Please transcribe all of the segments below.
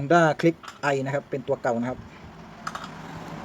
Honda Click i นะครับ เป็นตัวเก่านะครับ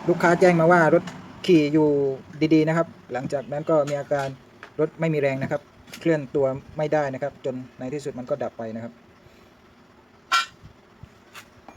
ลูกค้าแจ้งมาว่ารถขี่อยู่ดีๆนะครับ หลังจากนั้นก็มีอาการรถไม่มีแรงนะครับ เคลื่อนตัวไม่ได้นะครับ จนในที่สุดมันก็ดับไปนะครับ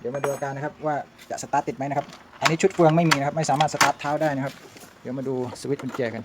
เดี๋ยวมาดูอาการนะครับว่าจะสตาร์ทติดไหมนะครับ อันนี้ชุดเฟืองไม่มีนะครับ ไม่สามารถสตาร์ทเท้าได้นะครับ เดี๋ยวมาดูสวิตช์กุญแจกัน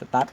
สตาร์ท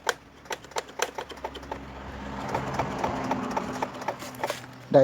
ได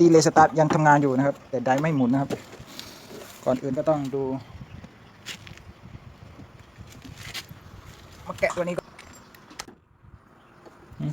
ดีเลย์สตาร์ทยังทำงานอยู่นะครับ แต่ไดไม่หมุนนะครับ ก่อนอื่นก็ต้องดูมาแกะตัวนี้ก่อนหื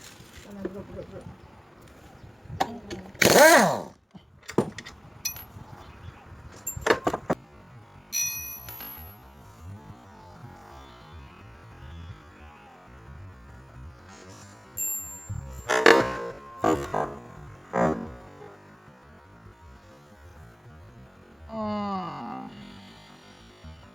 นี่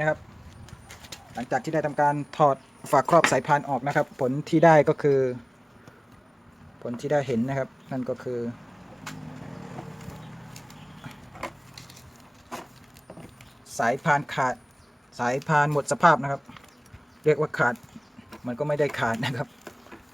นะครับ หลังจากที่ได้ทำการถอดฝาครอบสายพานออกนะครับ ผลที่ได้ก็คือ ผลที่ได้เห็นนะครับ นั่นก็คือ สายพานขาดสายพานหมดสภาพนะครับ เรียกว่าขาด มันก็ไม่ได้ขาดนะครับ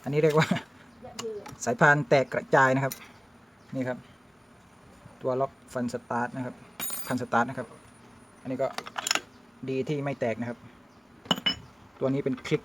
อันนี้เรียกว่าสายพานแตกกระจายนะครับ นี่ครับ ตัวล็อกฟันสตาร์ทนะครับคันสตาร์ทนะครับ อันนี้ก็ดีที่ไม่แตกนะครับ ตัวนี้เป็นคลิก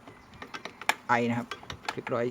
ไอนะครับ คลิกร้อย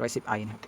ร้อยสิบไอนะครับ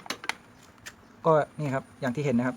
ก็นี่ครับอย่างที่เห็นนะครับ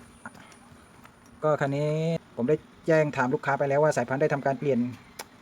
ก็คันนี้ผมได้แจ้งถามลูกค้าไปแล้วว่าสายพันธุ์ได้ทำการเปลี่ยน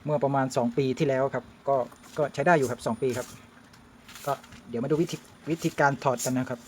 เมื่อประมาณ 2 ปีที่แล้วครับ ก็ก็ใช้ได้อยู่ครับ 2 ปีครับ ก็เดี๋ยวมาดูวิธีวิธีการถอดกันนะครับ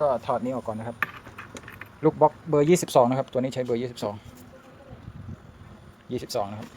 ก็ถอดนี้ออกก่อนนะครับ ลูกบล็อกเบอร์ 22 นะครับ ตัวนี้ใช้เบอร์ 22 22 นะครับ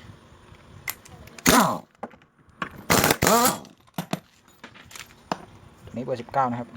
ตัวนี้เบอร์ 19 นะครับ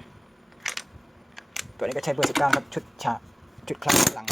ตัวนี้ก็ใช้เบอร์ 19 ครับชุดฉากชุดคลังหลัง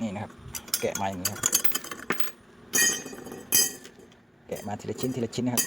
นี่นะครับ แกะมาอย่างนี้ครับ แกะมาทีละชิ้นทีละชิ้นนะครับ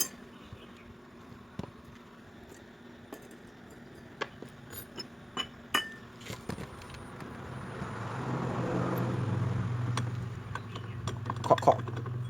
เคาะเคาะ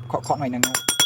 เคาะเคาะหน่อยหนึงนะครับ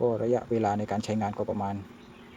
ก็ระยะเวลาในการใช้งานก็ประมาณ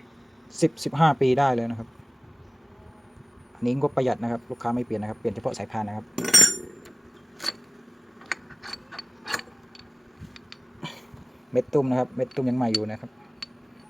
10-15 ปีได้เลยนะครับอันนี้งบประหยัดนะครับ ลูกค้าไม่เปลี่ยนนะครับ เปลี่ยนเฉพาะสายพานนะครับ เม็ดตุ้มนะครับ เม็ดตุ้มยังใหม่อยู่นะครับ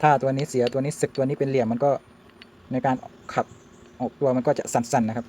ถ้าตัวนี้เสียตัวนี้สึกตัวนี้เป็นเหลี่ยมมันก็ในการขับออกตัวมันก็จะสั่นๆนะครับ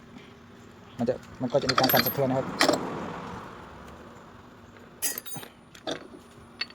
มันจะมันก็จะมีการสั่นสะเทือนนะครับ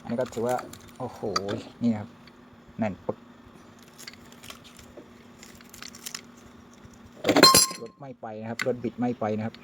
อันนี้ก็ถือว่า โอ้โห นี่ครับแน่นปึ๊กรถไม่ไปนะครับ รถบิดไม่ไปนะครับ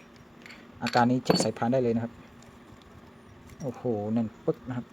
อาการนี้เช็คสายพานได้เลยนะครับ โอ้โห แน่นปึ๊กนะครับ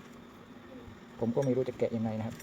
ผมก็ไม่รู้จะแกะยังไงนะครับ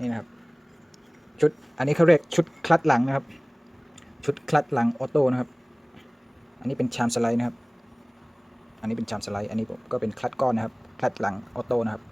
นี่นะครับ ชุดอันนี้เขาเรียกชุดคลัตช์หลังนะครับ ชุดคลัตช์หลังออโต้นะครับ อันนี้เป็นชามสไลด์นะครับ อันนี้เป็นชามสไลด์อันนี้ผมก็เป็นคลัตช์ก้อนนะครับ คลัตช์หลังออโต้นะครับ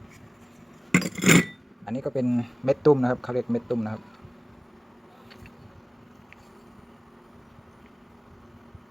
อันนี้ก็เป็นเม็ดตุ้มนะครับเขาเรียกเม็ดตุ้มนะครับ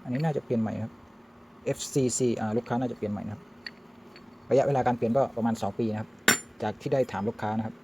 อันนี้น่าจะเปลี่ยนใหม่นะครับ FCC อ่าลูกค้าน่าจะเปลี่ยนใหม่นะครับ ระยะเวลาการเปลี่ยนก็ประมาณ 2 ปีนะครับ จากที่ได้ถามลูกค้านะครับ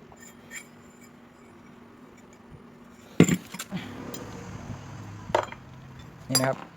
นี่นะครับ